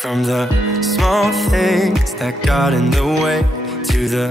From the small things that got in the way to the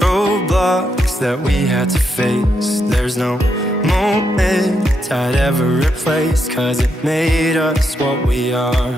roadblocks that we had to face. There's no moment I'd ever replace, cause it made us what we are.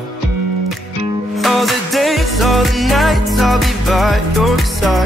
All the days, all the nights, I'll be by your side.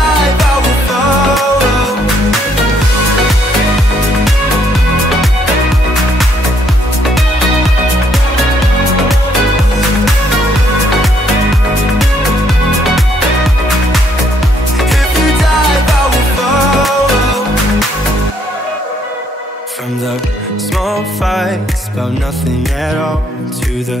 From the small fights about nothing at all to the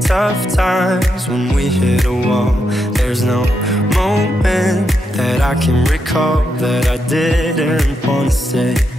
tough times when we hit a wall. There's no moment that I can recall that I didn't want to say.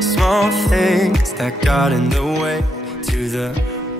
Small things that got in the way to the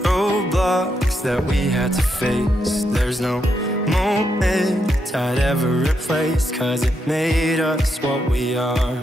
roadblocks that we had to face. There's no moment I'd ever replace, cause it made us what we are.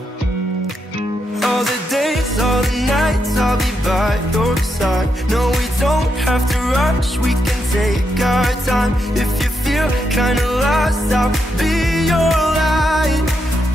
All the days, all the nights, I'll be by your side. No, we don't have to rush, we can take our time. If you feel kinda lost, I'll be your light.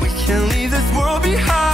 We can leave this world behind,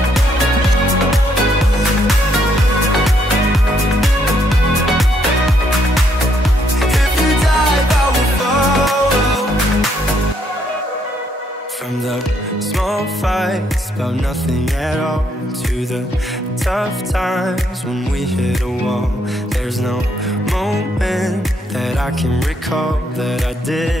fights about nothing at all to the tough times when we hit a wall. There's no moment that I can recall that I say.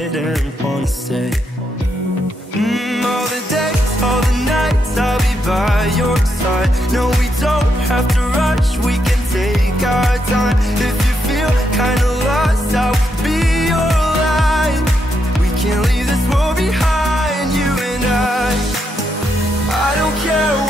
care